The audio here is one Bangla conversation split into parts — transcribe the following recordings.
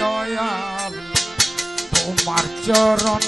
দয়াল তোমার চরণ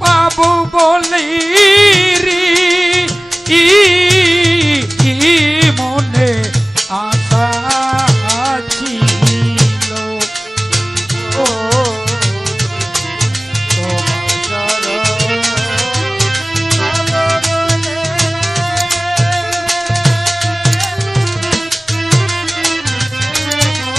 পাবো বলি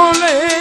বলে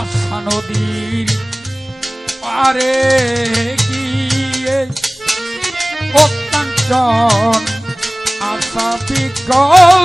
আশা নদীর পারে গিয়ে অত্যাঞ্চন আশা বিকল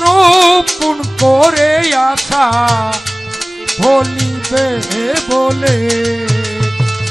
রূপণ করে আশা বলিবে বলে।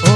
ও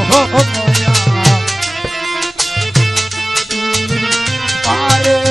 পারে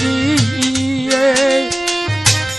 গিয়ে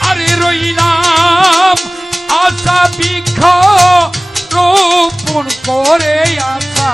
আরে রইলাম আশা বৃক্ষ রোপণ করে আশা।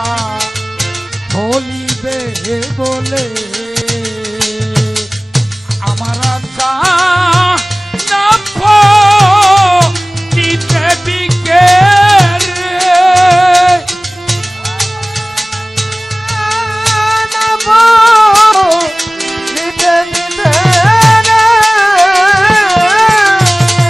বলিবে বলে আমার আশা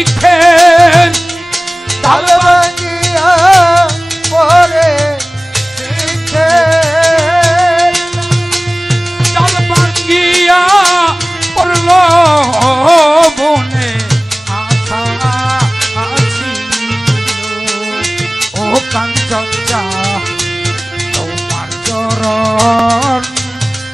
it can.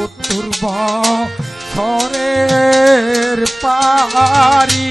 বাহুতুর সরের পাহাড়ি।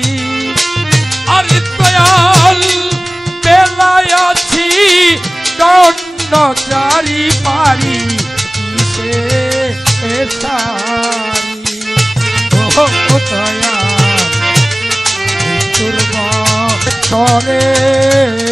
আরে দয়াল বেলায় আছি দণ্ড চারি পারি কিসে দয়াল দুর্গ সরের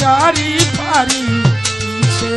চারি পারি সে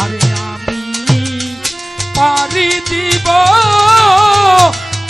আরে আমি পারি দিব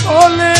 চলে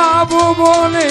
পাবো বলে